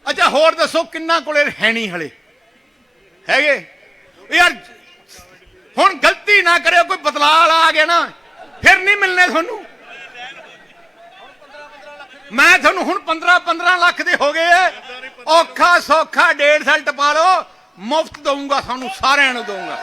ਅੱਛਾ, ਹੋਰ ਦੱਸੋ, ਕਿੰਨਾ ਕੋਲੇ ਹੈ ਨਹੀਂ ਹਲੇ? ਹੈਗੇ? ਯਾਰ, ਹੁਣ ਗਲਤੀ ਨਾ ਕਰਿਓ, ਕੋਈ ਬਦਲਾਅ ਵਾਲਾ ਆ ਗਿਆ ਨਾ, ਫਿਰ ਨਹੀਂ ਮਿਲਨੇ ਤੁਹਾਨੂੰ। ਮੈਂ ਤੁਹਾਨੂੰ ਹੁਣ 15 15 ਲੱਖ ਦੇ ਹੋ ਗਏ ਔਖਾ ਸੌਖਾ ਡੇਢ ਸਾਲ ਟਪਾ ਲਓ, ਮੁਫਤ ਦਊਂਗਾ, ਤੁਹਾਨੂੰ ਸਾਰਿਆਂ ਨੂੰ ਦਊਂਗਾ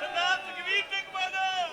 ਸਰਦਾਰ ਸੁਖਵੀਰ ਸਿੰਘ ਬਾਦਲ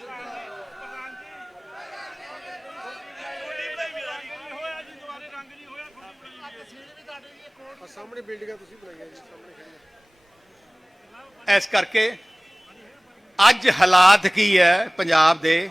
ਕੁਲਦੀਪ ਭਾਈ ਮੇਰਾ ਨਹੀਂ ਹੋਇਆ ਜੀ ਦੁਬਾਰੇ ਰੰਗ ਨਹੀਂ ਹੋਇਆ ਸਾਹਮਣੇ ਬਿਲਡਿੰਗਾਂ ਤੁਸੀਂ ਬਣਾਈਆਂ ਜੀ ਸਾਹਮਣੇ ਖੜੀਆਂ? ਇਸ ਕਰਕੇ ਅੱਜ ਹਾਲਾਤ ਕੀ ਹੈ ਪੰਜਾਬ ਦੇ?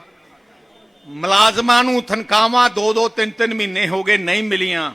ਮੁਲਾਜ਼ਮਾਂ ਨੂੰ ਤਨਖਾਹਾਂ 2-2 3-3 ਮਹੀਨੇ ਹੋ ਗਏ ਨਹੀਂ ਮਿਲੀਆਂ।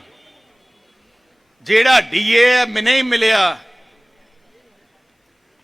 ਜਿਹੜਾ ਡੀਏ ਨਹੀਂ ਮਿਲਿਆ।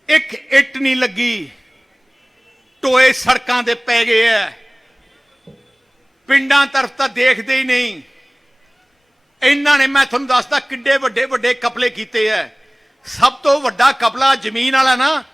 ਇੱਕ ਇੱਟ ਨਹੀਂ ਲੱਗੀ। ਟੋਏ ਸੜਕਾਂ ਦੇ ਪੈ ਗਏ ਐ ਪਿੰਡਾਂ ਤਰਫ ਤਾਂ ਦੇਖਦੇ ਹੀ ਨਹੀਂ। ਇਹਨਾਂ ਨੇ ਮੈਂ ਤੁਹਾਨੂੰ ਦੱਸਦਾ ਕਿੱਡੇ ਵੱਡੇ ਵੱਡੇ ਕਪਲੇ ਕੀਤੇ ਐ। ਸਭ ਤੋਂ ਵੱਡਾ ਕਪਲਾ ਜ਼ਮੀਨ ਵਾਲਾ ਨਾ,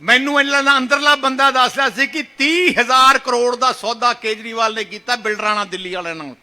ਮੈਨੂੰ ਇਹਨਾਂ ਦਾ ਅੰਦਰਲਾ ਬੰਦਾ ਦੱਸਦਾ ਸੀ ਕਿ 30000 ਕਰੋੜ ਦਾ ਸੌਦਾ ਕੇਜਰੀਵਾਲ ਨੇ ਕੀਤਾ ਬਿਲਡਰਾਂ ਨਾਲ, ਦਿੱਲੀ ਵਾਲਿਆਂ ਨਾਲ।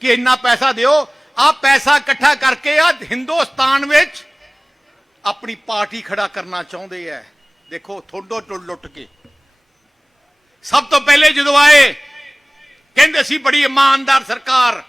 ਕਿ ਇੰਨਾ ਪੈਸਾ ਦਿਓ, ਆ ਪੈਸਾ ਇਕੱਠਾ ਕਰਕੇ ਆ ਹਿੰਦੁਸਤਾਨ ਵਿੱਚ ਆਪਣੀ ਪਾਰਟੀ ਖੜਾ ਕਰਨਾ ਚਾਹੁੰਦੇ ਐ। ਦੇਖੋ, ਥੋੜੋ ਟੁੱਟ ਲੁੱਟ ਕੇ। ਸਭ ਤੋਂ ਪਹਿਲੇ ਜਦੋਂ ਆਏ, ਕਹਿੰਦੇ ਸੀ ਬੜੀ ਇਮਾਨਦਾਰ ਸਰਕਾਰ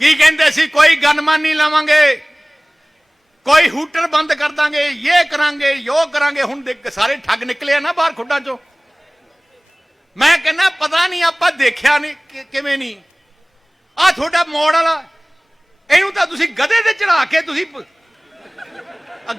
ਕੀ ਕਹਿੰਦੇ ਸੀ? ਕੋਈ ਗਨਮਨ ਨਹੀਂ ਲਾਵਾਂਗੇ, ਕੋਈ ਹੂਟਰ ਬੰਦ ਕਰ ਦਾਂਗੇ, ਇਹ ਕਰਾਂਗੇ ਯੋ ਕਰਾਂਗੇ। ਹੁਣ ਦੇਖ, ਸਾਰੇ ਠੱਗ ਨਿਕਲੇ ਆ ਨਾ ਬਾਹਰ ਖੁੱਡਾਂ ਚੋਂ। ਮੈਂ ਕਹਿੰਦਾ, ਪਤਾ ਨਹੀਂ ਆਪਾਂ ਦੇਖਿਆ ਨਹੀਂ ਕਿਵੇਂ ਨਹੀਂ। ਆ ਤੁਹਾਡਾ ਮੋੜ ਵਾਲਾ, ਇਹਨੂੰ ਤਾਂ ਤੁਸੀਂ ਗਧੇ ਤੇ ਚੜਾ ਕੇ ਤੁਸੀਂ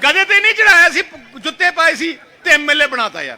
ਗਧੇ ਤੇ ਨਹੀਂ ਚੜਾਇਆ ਸੀ ਜੁੱਤੇ ਪਾਏ ਸੀ ਤੇ ਐਮਐਲਏ ਬਣਾਤਾ ਯਾਰ।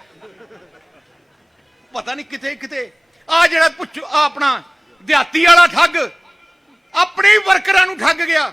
ਪਤਾ ਨਹੀਂ ਕਿਤੇ ਕਿਤੇ ਆ ਜਿਹੜਾ ਪੁੱਛ ਆ ਆਪਣਾ ਦਿਹਾਤੀ ਵਾਲਾ ਠੱਗ ਆਪਣੇ ਵਰਕਰਾਂ ਨੂੰ ਠੱਗ ਗਿਆ।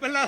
ਪਹਿਲਾਂ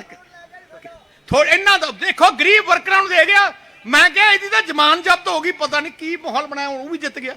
ਇਹਨਾਂ ਦਾ ਦੇਖੋ, ਗਰੀਬ ਵਰਕਰਾਂ ਨੂੰ ਦੇ ਗਿਆ। ਮੈਂ ਕਿਹਾ, ਇਹਦੀ ਤਾਂ ਜ਼ਮਾਨ ਜ਼ਬਤ ਹੋ ਗਈ, ਪਤਾ ਨਹੀਂ ਕੀ ਮਾਹੌਲ ਬਣਾਇਆ, ਹੁਣ ਉਹ ਵੀ ਜਿੱਤ ਗਿਆ।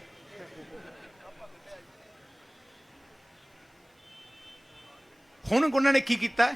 ਹੁਣ ਉਹਨਾਂ ਨੇ ਕੀ ਕੀਤਾ?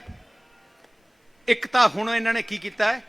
ਇੱਕ ਤਾਂ ਹੁਣ ਇਹਨਾਂ ਨੇ ਕੀ ਕੀਤਾ? ਹੈ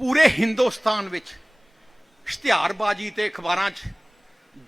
ਪੂਰੇ ਹਿੰਦੁਸਤਾਨ ਵਿੱਚ ਇਸ਼ਤਿਹਾਰਬਾਜ਼ੀ ਤੇ ਅਖਬਾਰਾਂ 'ਚ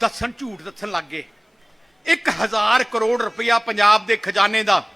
ਦੱਸਣ, ਝੂਠ ਦੱਸਣ ਲੱਗ ਗਏ। 1000 ਕਰੋੜ ਰੁਪਇਆ ਪੰਜਾਬ ਦੇ ਖਜ਼ਾਨੇ ਦਾ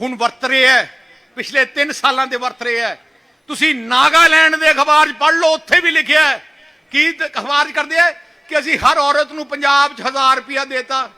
ਹੁਣ ਵਰਤ ਰਿਹਾ ਹੈ। ਪਿਛਲੇ 3 ਸਾਲਾਂ ਦੇ ਵਰਤ ਰਹੇ ਹੈ। ਤੁਸੀਂ ਨਾਗਾਲੈਂਡ ਦੇ ਅਖਬਾਰ 'ਚ ਪੜ੍ਹ ਲਓ, ਉੱਥੇ ਵੀ ਲਿਖਿਆ ਹੈ। ਕੀ ਅਖਬਾਰ 'ਚ ਕਰਦੇ ਹੈ ਕਿ ਅਸੀਂ ਹਰ ਔਰਤ ਨੂੰ ਪੰਜਾਬ 'ਚ 1000 ਰੁਪਇਆ ਦੇਤਾ।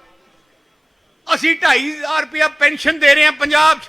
ਅਸੀਂ 2500 ਰੁਪਇਆ ਪੈਨਸ਼ਨ ਦੇ ਰਹੇ ਹਾਂ ਪੰਜਾਬ 'ਚ।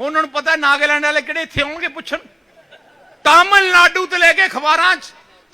ਉਹਨਾਂ ਨੂੰ ਪਤਾ ਨਾਗਾਲੈਂਡ ਵਾਲੇ ਕਿਹੜੇ ਇੱਥੇ ਆਉਣਗੇ ਪੁੱਛਣ। ਤਾਮਿਲਨਾਡੂ ਤੋਂ ਲੈ ਕੇ ਅਖਬਾਰਾਂ 'ਚ।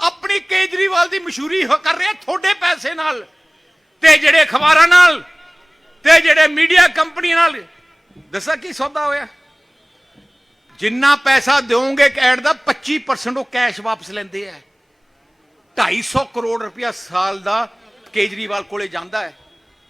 ਆਪਣੀ ਕੇਜਰੀਵਾਲ ਦੀ ਮਸ਼ਹੂਰੀ ਕਰ ਰਿਹਾ ਤੁਹਾਡੇ ਪੈਸੇ ਨਾਲ। ਤੇ ਜਿਹੜੇ ਅਖਬਾਰਾਂ ਨਾਲ ਤੇ ਜਿਹੜੇ ਮੀਡੀਆ ਕੰਪਨੀਆਂ ਨਾਲ, ਦੱਸਾਂ ਕੀ ਸੌਦਾ ਹੋਇਆ? ਜਿੰਨਾ ਪੈਸਾ ਦਿਓਗੇ ਐਡ ਦਾ 25% ਉਹ ਕੈਸ਼ ਵਾਪਸ ਲੈਂਦੇ ਆ। 250 ਕਰੋੜ ਰੁਪਇਆ ਸਾਲ ਦਾ ਕੇਜਰੀਵਾਲ ਕੋਲੇ ਜਾਂਦਾ ਹੈ।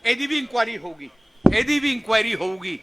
ਇਹਦੀ ਵੀ ਇਨਕੁਆਇਰੀ ਹੋਊਗੀ, ਇਹਦੀ ਵੀ ਇਨਕੁਆਇਰੀ ਹੋਊਗੀ।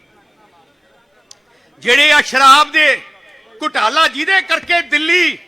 ਜਿਹੜੇ ਆ ਸ਼ਰਾਬ ਦੇ ਘੁਟਾਲਾ ਜਿਹਦੇ ਕਰਕੇ ਦਿੱਲੀ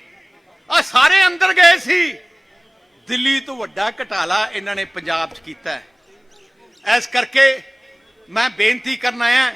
ਆ ਸਾਰੇ ਅੰਦਰ ਗਏ ਸੀ। ਦਿੱਲੀ ਤੋਂ ਵੱਡਾ ਘਟਾਲਾ ਇਹਨਾਂ ਨੇ ਪੰਜਾਬ 'ਚ ਕੀਤਾ ਹੈ। ਇਸ ਕਰਕੇ ਮੈਂ ਬੇਨਤੀ ਕਰਨ ਆਇਆ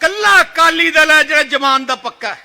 ਕੱਲਾ ਅਕਾਲੀ ਦਲ ਹੈ ਜਿਹੜਾ ਜਮਾਨ ਦਾ ਪੱਕਾ ਹੈ।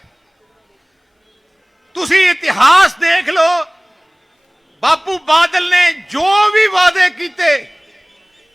ਤੁਸੀਂ ਇਤਿਹਾਸ ਦੇਖ ਲਓ, ਬਾਪੂ ਬਾਦਲ ਨੇ ਜੋ ਵੀ ਵਾਅਦੇ ਕੀਤੇ,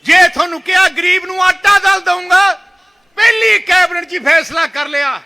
ਜੇ ਤੁਹਾਨੂੰ ਕਿਹਾ ਗਰੀਬ ਨੂੰ ਆਟਾ ਦਲ ਦਊਂਗਾ, ਪਹਿਲੀ ਕੈਬਨਿਟ 'ਚ ਹੀ ਫੈਸਲਾ ਕਰ ਲਿਆ।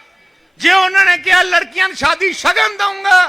ਜੇ ਉਹਨਾਂ ਨੇ ਕਿਹਾ ਲੜਕੀਆਂ ਨੂੰ ਸ਼ਾਦੀ ਸ਼ਗਨ ਦਊਂਗਾ,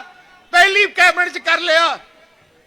ਪਹਿਲੀ ਕੈਬਨਿਟ 'ਚ ਕਰ ਲਿਆ।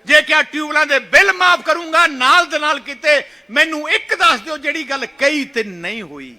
ਜੇ ਕਿਆ ਟਿਊਬਲਾਂ ਦੇ ਬਿੱਲ ਮਾਫ ਕਰੂੰਗਾ, ਨਾਲ ਦੇ ਨਾਲ ਕਿਤੇ, ਮੈਨੂੰ ਇੱਕ ਦੱਸ ਦਿਓ ਜਿਹੜੀ ਗੱਲ ਕਹੀ ਤੇ ਨਹੀਂ ਹੋਈ।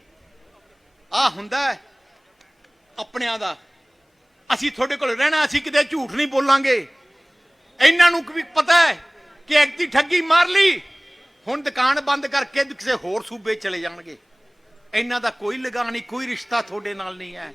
ਆ ਹੁੰਦਾ ਆਪਣਿਆਂ ਦਾ। ਅਸੀਂ ਤੁਹਾਡੇ ਕੋਲ ਰਹਿਣਾ, ਅਸੀਂ ਕਿਤੇ ਝੂਠ ਨਹੀਂ ਬੋਲਾਂਗੇ। ਇਹਨਾਂ ਨੂੰ ਵੀ ਪਤਾ ਹੈ ਕਿ ਇੱਕ ਦੀ ਠੱਗੀ ਮਾਰ ਲਈ, ਹੁਣ ਦੁਕਾਨ ਬੰਦ ਕਰਕੇ ਕਿਸੇ ਹੋਰ ਸੂਬੇ ਚਲੇ ਜਾਣਗੇ। ਇਹਨਾਂ ਦਾ ਕੋਈ ਲਗਾ ਨਹੀਂ, ਕੋਈ ਰਿਸ਼ਤਾ ਤੁਹਾਡੇ ਨਾਲ ਨਹੀਂ ਹੈ।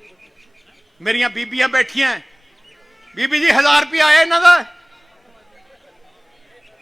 ਮੇਰੀਆਂ ਬੀਬੀਆਂ ਬੈਠੀਆਂ। ਬੀਬੀ ਜੀ 1000 ਰੁਪਏ ਆਇਆ ਇਹਨਾਂ ਦਾ।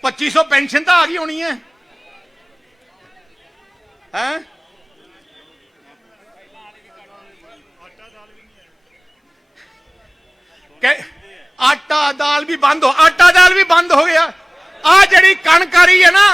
2500 ਪੈਨਸ਼ਨ ਤਾਂ ਆ ਗਈ ਹੋਣੀ ਹੈ ਹੈ ਕਿ ਆਟਾ ਦਾਲ ਵੀ ਬੰਦ ਹੋ ਆਟਾ ਦਾਲ ਵੀ ਬੰਦ ਹੋ ਗਿਆ ਆ ਜਿਹੜੀ ਕਣਕ ਆ ਰਹੀ ਹੈ ਨਾ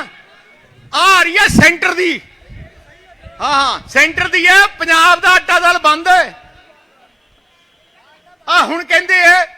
ਆ ਆ ਰਹੀ ਹੈ ਸੈਂਟਰ ਦੀ ਹਾਂ ਹਾਂ ਸੈਂਟਰ ਦੀ ਹੈ ਪੰਜਾਬ ਦਾ ਆਟਾ ਦਾਲ ਬੰਦ ਹੈ ਆ ਹੁਣ ਕਹਿੰਦੇ ਹੈ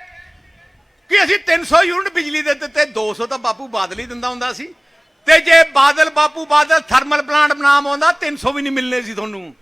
ਕਿ ਅਸੀਂ 300 ਯੂਨਿਟ ਬਿਜਲੀ ਦੇ ਦਿੱਤੇ 200 ਤਾਂ ਬਾਪੂ ਬਾਦਲ ਹੀ ਦਿੰਦਾ ਹੁੰਦਾ ਸੀ। ਤੇ ਜੇ ਬਾਦਲ, ਬਾਪੂ ਬਾਦਲ ਥਰਮਲ ਪਲਾਂਟ ਬਣਾਮ ਆਉਂਦਾ 300 ਵੀ ਨਹੀਂ ਮਿਲਨੇ ਸੀ ਤੁਹਾਨੂੰ।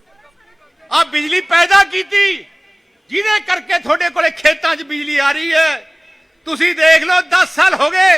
ਆ ਬਿਜਲੀ ਪੈਦਾ ਕੀਤੀ। ਜਿਹਦੇ ਕਰਕੇ ਤੁਹਾਡੇ ਕੋਲੇ ਖੇਤਾਂ 'ਚ ਬਿਜਲੀ ਆ ਰਹੀ ਹੈ। ਤੁਸੀਂ ਦੇਖ ਲਓ 10 ਸਾਲ ਹੋ ਗਏ।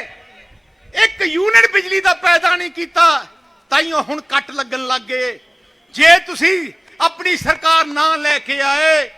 ਇੱਕ ਯੂਨਿਟ ਬਿਜਲੀ ਦਾ ਪੈਦਾ ਨਹੀਂ ਕੀਤਾ ਤਾਈਓ ਹੁਣ ਕੱਟ ਲੱਗਣ ਲੱਗ ਗਏ। ਜੇ ਤੁਸੀਂ ਆਪਣੀ ਸਰਕਾਰ ਨਾ ਲੈ ਕੇ ਆਏ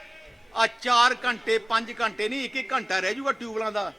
ਆ 4 ਘੰਟੇ 5 ਘੰਟੇ ਨਹੀਂ ਇੱਕ ਇੱਕ ਘੰਟਾ ਰਹਿ ਜੂਗਾ ਟਿਊਬਲਾਂ ਦਾ।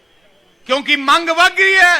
ਕਿਉਂਕਿ ਮੰਗ ਵੱਧ ਗਈ ਹੈ।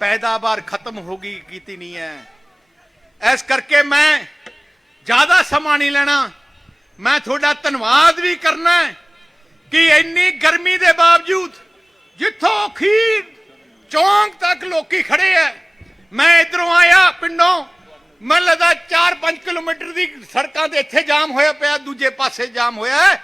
ਪੈਦਾਵਾਰ ਖਤਮ ਹੋ ਗਈ, ਕੀਤੀ ਨਹੀਂ ਹੈ। ਇਸ ਕਰਕੇ ਮੈਂ ਜ਼ਿਆਦਾ ਸਮਾਂ ਨਹੀਂ ਲੈਣਾ। ਮੈਂ ਤੁਹਾਡਾ ਧੰਨਵਾਦ ਵੀ ਕਰਨਾ ਕਿ ਇੰਨੀ ਗਰਮੀ ਦੇ ਬਾਵਜੂਦ ਜਿੱਥੋਂ ਖੀਰ ਚੌਂਕ ਤੱਕ ਲੋਕੀ ਖੜੇ ਐ ਮੈਂ ਇਧਰੋਂ ਆਇਆ ਪਿੰਡੋਂ। ਮੈਨੂੰ ਲੱਗਦਾ 4-5 ਕਿਲੋਮੀਟਰ ਦੀ ਸੜਕਾਂ ਦੇ ਇੱਥੇ ਜਾਮ ਹੋਇਆ ਪਿਆ, ਦੂਜੇ ਪਾਸੇ ਜਾਮ ਹੋਇਆ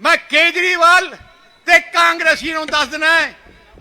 ਮੈਂ ਕੇਜਰੀਵਾਲ ਤੇ ਕਾਂਗਰਸੀ ਨੂੰ ਦੱਸ ਦੇਣਾ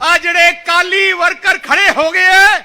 ਆ ਜਿਹੜੇ ਕਾਲੀ ਵਰਕਰ ਖੜੇ ਹੋ ਗਏ ਐ,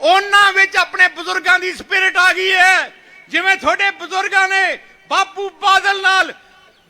ਉਹਨਾਂ ਵਿੱਚ ਆਪਣੇ ਬਜ਼ੁਰਗਾਂ ਦੀ ਸਪਿਰਿਟ ਆ ਗਈ ਹੈ ਜਿਵੇਂ ਤੁਹਾਡੇ ਬਜ਼ੁਰਗਾਂ ਨੇ ਬਾਪੂ ਬਾਦਲ ਨਾਲ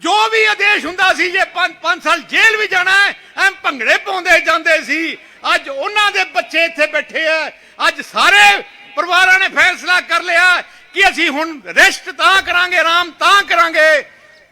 ਜੋ ਵੀ ਆਦੇਸ਼ ਹੁੰਦਾ ਸੀ, ਜੇ 5 ਸਾਲ ਜੇਲ੍ਹ ਵੀ ਜਾਣਾ ਹੈ ਐਂ ਭੰਗੜੇ ਪਾਉਂਦੇ ਜਾਂਦੇ ਸੀ। ਅੱਜ ਉਹਨਾਂ ਦੇ ਬੱਚੇ ਇੱਥੇ ਬੈਠੇ ਆ ਅੱਜ ਸਾਰੇ ਪਰਿਵਾਰਾਂ ਨੇ ਫੈਸਲਾ ਕਰ ਲਿਆ ਕਿ ਅਸੀਂ ਹੁਣ ਰੈਸਟ ਤਾਂ ਕਰਾਂਗੇ ਆਰਾਮ ਤਾਂ ਕਰਾਂਗੇ।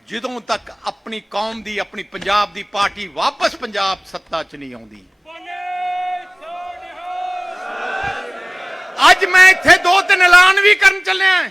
ਜਦੋਂ ਤੱਕ ਆਪਣੀ ਕੌਮ ਦੀ, ਆਪਣੀ ਪੰਜਾਬ ਦੀ ਪਾਰਟੀ ਵਾਪਸ ਪੰਜਾਬ ਸੱਤਾ 'ਚ ਨਹੀਂ ਆਉਂਦੀ। ਅੱਜ ਮੈਂ ਇੱਥੇ ਦੋ ਤਿੰਨ ਐਲਾਨ ਵੀ ਕਰਨ ਚੱਲਿਆ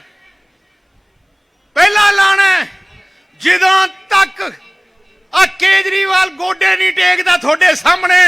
ਪਹਿਲਾ ਐਲਾਨ ਹੈ, ਜਦੋਂ ਤੱਕ ਆ ਕੇਜਰੀਵਾਲ ਗੋਡੇ ਨਹੀਂ ਟੇਕਦਾ ਤੁਹਾਡੇ ਸਾਹਮਣੇ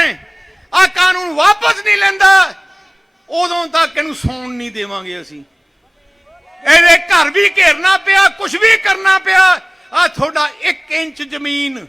ਆ ਕਾਨੂੰਨ ਵਾਪਸ ਨਹੀਂ ਲੈਂਦਾ, ਉਦੋਂ ਤੱਕ ਇਹਨੂੰ ਸੌਣ ਨਹੀਂ ਦੇਵਾਂਗੇ ਅਸੀਂ। ਇਹਦੇ ਘਰ ਵੀ ਘੇਰਨਾ ਪਿਆ ਕੁਝ ਵੀ ਕਰਨਾ ਪਿਆ ਆ ਤੁਹਾਡਾ 1 ਇੰਚ ਜ਼ਮੀਨ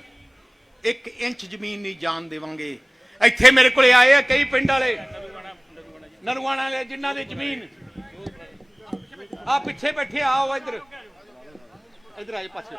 1 ਇੰਚ ਜ਼ਮੀਨ ਨਹੀਂ ਜਾਣ ਦੇਵਾਂਗੇ। ਇੱਥੇ ਮੇਰੇ ਕੋਲੇ ਆਏ ਆ ਕਈ ਪਿੰਡ ਵਾਲੇ। ਨਰਵਾਣਾ ਵਾਲੇ ਜਿਨ੍ਹਾਂ ਦੀ ਜ਼ਮੀਨ। ਆ ਪਿੱਛੇ ਬੈਠੇ ਆਓ ਇੱਧਰ। ਇੱਧਰ ਆਏ ਪਾਸੇ।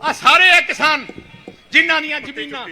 ਆ ਸਾਰੇ ਇਹ ਕਿਸਾਨ ਜਿਨ੍ਹਾਂ ਦੀਆਂ ਜ਼ਮੀਨਾਂ।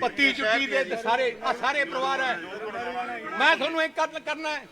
ਪੱਤੀ ਚੁੱਕੀ ਦੇ ਤੇ ਸਾਰੇ ਆ ਸਾਰੇ ਪਰਿਵਾਰ ਹੈ। ਮੈਂ ਤੁਹਾਨੂੰ ਇੱਕ ਗੱਲ ਕਰਨਾ ਹੈ।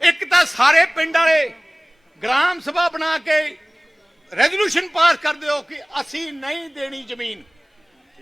ਇੱਕ ਤਾਂ ਸਾਰੇ ਪਿੰਡ ਵਾਲੇ ਗ੍ਰਾਮ ਸਭਾ ਬਣਾ ਕੇ ਰੈਜ਼ੋਲੂਸ਼ਨ ਪਾਸ ਕਰ ਦਿਓ ਕਿ ਅਸੀਂ ਨਹੀਂ ਦੇਣੀ ਜ਼ਮੀਨ।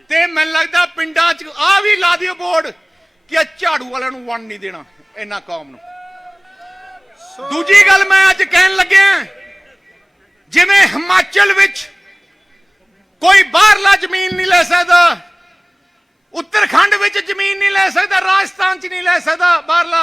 ਤੇ ਮੈਨੂੰ ਲੱਗਦਾ ਪਿੰਡਾਂ 'ਚ ਆ ਵੀ ਲਾ ਦਿਓ ਬੋਰਡ ਕਿ ਆ ਝਾੜੂ ਵਾਲਿਆਂ ਨੂੰ ਵੰਡ ਨਹੀਂ ਦੇਣਾ ਇਹਨਾਂ ਕੌਮ ਨੂੰ। ਦੂਜੀ ਗੱਲ ਮੈਂ ਅੱਜ ਕਹਿਣ ਲੱਗਿਆ ਜਿਵੇਂ ਹਿਮਾਚਲ ਵਿੱਚ ਕੋਈ ਬਾਹਰਲਾ ਜ਼ਮੀਨ ਨਹੀਂ ਲੈ ਸਕਦਾ ਉੱਤਰਾਖੰਡ ਵਿੱਚ ਜ਼ਮੀਨ ਨਹੀਂ ਲੈ ਸਕਦਾ ਰਾਜਸਥਾਨ 'ਚ ਨਹੀਂ ਲੈ ਸਕਦਾ ਬਾਹਰਲਾ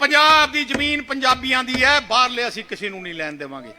ਪੰਜਾਬ ਦੀ ਜ਼ਮੀਨ ਪੰਜਾਬੀਆਂ ਦੀ ਹੈ ਬਾਹਰਲੇ ਅਸੀਂ ਕਿਸੇ ਨੂੰ ਨਹੀਂ ਲੈਣ ਦੇਵਾਂਗੇ।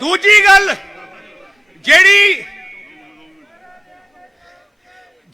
ਦੂਜੀ ਗੱਲ ਜਿਹੜੀ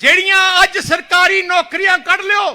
ਜਿਹੜੀਆਂ ਅੱਜ ਸਰਕਾਰੀ ਨੌਕਰੀਆਂ ਕੱਢ ਲਿਓ,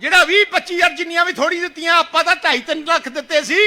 ਜਿਹੜਾ 20 25 ਹਜ਼ਾਰ ਜਿੰਨੀਆਂ ਵੀ ਥੋੜੀ ਦਿੱਤੀਆਂ, ਆਪਾਂ ਤਾਂ 2.5 ਲੱਖ ਦਿੱਤੇ ਸੀ।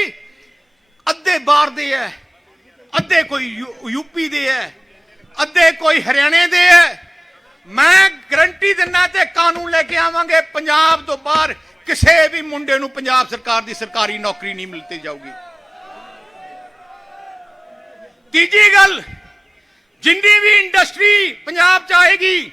ਅੱਧੇ ਬਾਹਰ ਦੇ ਐ, ਅੱਧੇ ਕੋਈ ਯੂਪੀ ਦੇ ਐ, ਅੱਧੇ ਕੋਈ ਹਰਿਆਣੇ ਦੇ ਐ। ਮੈਂ ਗਰੰਟੀ ਦਿੰਨਾ ਤੇ ਕਾਨੂੰਨ ਲੈ ਕੇ ਆਵਾਂਗੇ, ਪੰਜਾਬ ਤੋਂ ਬਾਹਰ ਕਿਸੇ ਵੀ ਮੁੰਡੇ ਨੂੰ ਪੰਜਾਬ ਸਰਕਾਰ ਦੀ ਸਰਕਾਰੀ ਨੌਕਰੀ ਨਹੀਂ ਮਿਲਤੀ ਜਾਊਗੀ। ਤੀਜੀ ਗੱਲ, ਜਿੰਨੀ ਵੀ ਇੰਡਸਟਰੀ ਪੰਜਾਬ ਚ ਆਏਗੀ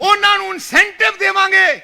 ਉਹਨਾਂ ਨੂੰ ਇਨਸੈਂਟਿਵ ਦੇਵਾਂਗੇ।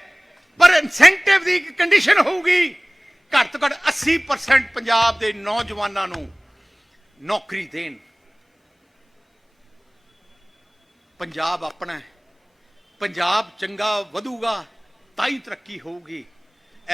ਪਰ ਇਨਸੈਂਟਿਵ ਦੀ ਇੱਕ ਕੰਡੀਸ਼ਨ ਹੋਊਗੀ, ਘੱਟ ਤੋਂ ਘੱਟ 80% ਪੰਜਾਬ ਦੇ ਨੌਜਵਾਨਾਂ ਨੂੰ ਨੌਕਰੀ ਦੇਣ। ਪੰਜਾਬ ਆਪਣਾ ਹੈ। ਪੰਜਾਬ ਚੰਗਾ ਵਧੂਗਾ, ਤਾਂ ਹੀ ਤਰੱਕੀ ਹੋਊਗੀ।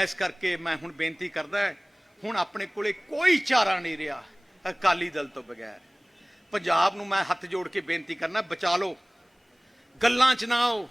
ਇਸ ਕਰਕੇ ਮੈਂ ਹੁਣ ਬੇਨਤੀ ਕਰਦਾ ਹੁਣ ਆਪਣੇ ਕੋਲੇ ਕੋਈ ਚਾਰਾ ਨਹੀਂ ਰਿਹਾ, ਅਕਾਲੀ ਦਲ ਤੋਂ ਬਗੈਰ। ਪੰਜਾਬ ਨੂੰ ਮੈਂ ਹੱਥ ਜੋੜ ਕੇ ਬੇਨਤੀ ਕਰਨਾ, ਬਚਾ ਲਓ। ਗੱਲਾਂ 'ਚ ਨਾ ਆਓ।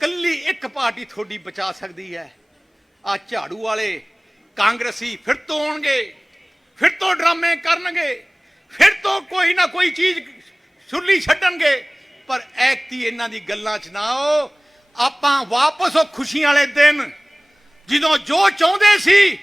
ਕੱਲੀ ਇੱਕ ਪਾਰਟੀ ਤੁਹਾਡੀ ਬਚਾ ਸਕਦੀ ਹੈ। ਆ ਝਾੜੂ ਵਾਲੇ ਕਾਂਗਰਸੀ ਫਿਰ ਤੋਂ ਆਉਣਗੇ, ਫਿਰ ਤੋਂ ਡਰਾਮੇ ਕਰਨਗੇ, ਫਿਰ ਤੋਂ ਕੋਈ ਨਾ ਕੋਈ ਚੀਜ਼ ਸੁਰਲੀ ਛੱਡਣਗੇ। ਪਰ ਐਕਤੀ ਇਹਨਾਂ ਦੀ ਗੱਲਾਂ 'ਚ ਨਾ ਆਓ। ਆਪਾਂ ਵਾਪਸ ਉਹ ਖੁਸ਼ੀਆਂ ਵਾਲੇ ਦਿਨ ਜਦੋਂ ਜੋ ਚਾਹੁੰਦੇ ਸੀ,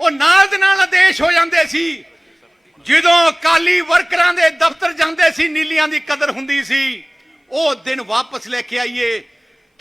ਉਹ ਨਾਲ ਦੇ ਨਾਲ ਆਦੇਸ਼ ਹੋ ਜਾਂਦੇ ਸੀ। ਜਦੋਂ ਕਾਲੀ ਵਰਕਰਾਂ ਦੇ ਦਫ਼ਤਰ ਜਾਂਦੇ ਸੀ, ਨੀਲੀਆਂ ਦੀ ਕਦਰ ਹੁੰਦੀ ਸੀ, ਉਹ ਦਿਨ ਵਾਪਸ ਲੈ ਕੇ ਆਈਏ।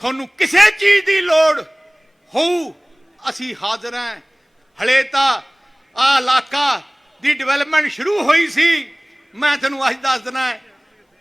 ਤੁਹਾਨੂੰ ਕਿਸੇ ਚੀਜ਼ ਦੀ ਲੋੜ ਹੋਊ, ਅਸੀਂ ਹਾਜ਼ਰ ਹਾਂ। ਹਲੇ ਤਾਂ ਆ ਇਲਾਕਾ ਦੀ ਡਿਵੈਲਪਮੈਂਟ ਸ਼ੁਰੂ ਹੋਈ ਸੀ। ਮੈਂ ਤੁਹਾਨੂੰ ਅੱਜ ਦੱਸ ਦਿਨਾ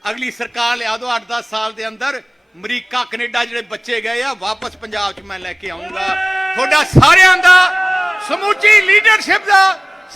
ਅਗਲੀ ਸਰਕਾਰ ਲਿਆ ਦੋ 8-10 ਸਾਲ ਦੇ ਅੰਦਰ। ਅਮਰੀਕਾ, ਕੈਨੇਡਾ ਜਿਹੜੇ ਬੱਚੇ ਗਏ ਆ, ਵਾਪਸ ਪੰਜਾਬ 'ਚ ਮੈਂ ਲੈ ਕੇ ਆਉਂਗਾ। ਤੁਹਾਡਾ ਸਾਰਿਆਂ ਦਾ, ਸਮੁੱਚੀ ਲੀਡਰਸ਼ਿਪ ਦਾ,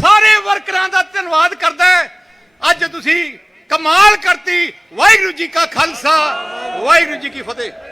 ਸਾਰੇ ਵਰਕਰਾਂ ਦਾ ਧੰਨਵਾਦ ਕਰਦਾ ਅੱਜ ਤੁਸੀਂ ਕਮਾਲ ਕਰਤੀ। ਵਾਹਿਗੁਰੂ ਜੀ ਕਾ ਖਾਲਸਾ, ਵਾਹਿਗੁਰੂ ਜੀ ਕੀ ਫਤਿਹ।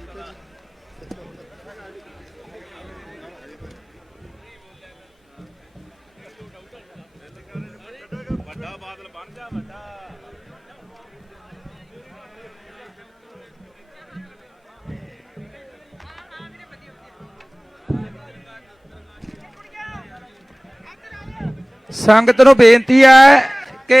ਸੰਗਤ ਨੂੰ ਬੇਨਤੀ ਹੈ ਕਿ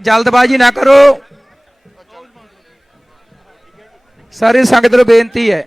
ਜਲਦਬਾਜ਼ੀ ਨਾ ਕਰੋ। ਸਾਰੀ ਸੰਗਤ ਨੂੰ ਬੇਨਤੀ ਹੈ।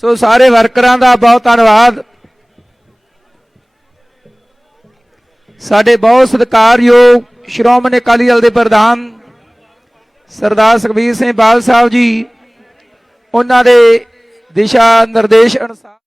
ਸੋ ਸਾਰੇ ਵਰਕਰਾਂ ਦਾ ਬਹੁਤ ਧੰਨਵਾਦ। ਸਾਡੇ ਬਹੁਤ ਸਤਿਕਾਰਯੋਗ ਸ਼੍ਰੋਮਣੀ ਅਕਾਲੀ ਦਲ ਦੇ ਪ੍ਰਧਾਨ ਸਰਦਾਰ ਸੁਖਬੀਰ ਸਿੰਘ ਬਾਲ ਸਾਹਿਬ ਜੀ, ਉਹਨਾਂ ਦੇ ਦਿਸ਼ਾ ਨਿਰਦੇਸ਼ ਅਨੁਸਾਰ